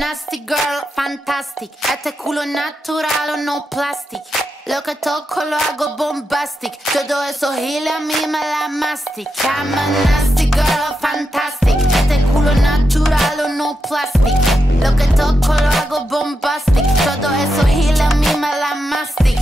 nasty girl, fantastic. Este culo natural o no plastic. Lo que toco lo hago bombastic. Todo eso gila a mí me la mastic. I'm a nasty girl, fantastic. Este culo natural o no plastic. Lo que toco lo hago bombastic. Todo eso gila a mí me la mastic.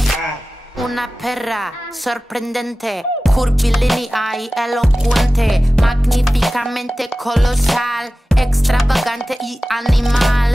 Una perra sorprendente, curvilínea y elocuente, magníficamente colosal, extravagante y animal